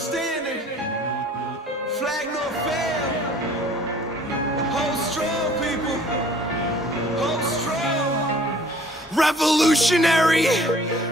standing. Flag Nor Fail. Hold strong, people. Hold strong. Revolutionary,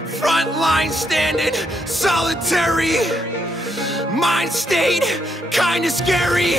frontline standing, solitary, mind state, kinda scary.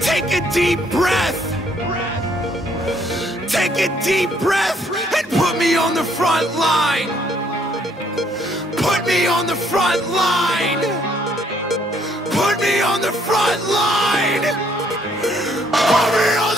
Take a deep breath. Take a deep breath and put me on the front line. Put me on the front line. Put me on the front line. Put me on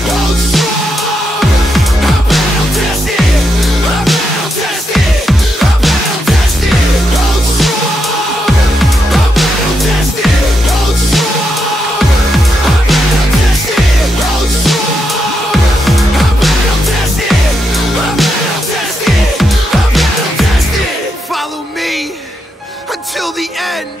until the end.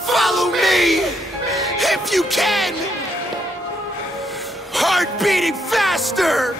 Follow me if you can. Heart beating faster.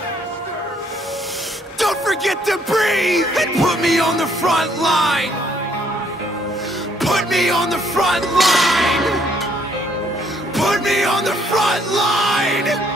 Don't forget to breathe and put me on the front line. Put me on the front line. Put me on the front line.